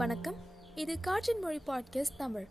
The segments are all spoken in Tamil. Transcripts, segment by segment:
வணக்கம். இது காற்றின் மொழி பாட்காஸ்ட் தமிழ்.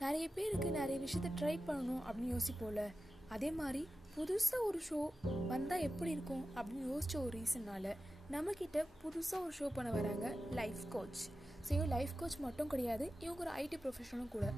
நிறைய பேருக்கு நிறைய விஷயத்த ட்ரை பண்ணணும் அப்படின்னு யோசிப்போல அதே மாதிரி புதுசாக ஒரு ஷோ வந்தால் எப்படி இருக்கும் அப்படின்னு யோசித்த ஒரு ரீசன்னால் நம்மக்கிட்ட புதுசாக ஒரு ஷோ பண்ண வராங்க லைஃப் கோச் ஸோ இவங்க லைஃப் கோச் மட்டும் கிடையாது இவங்க ஒரு ஐடி ப்ரொஃபஷனும் கூட.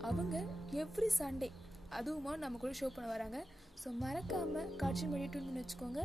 அவங்க எவ்ரி சண்டே அதுவுமா நம்ம கூட ஷோ பண்ண வராங்க. ஸோ மறக்காமல் காட்சி மொழி டூன் பண்ணி வச்சுக்கோங்க.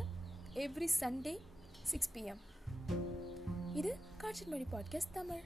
எவ்ரி சண்டே சிக்ஸ் பிஎம் இது காற்றின் மொழி பாட்காஸ்ட் தமிழ்